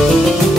Música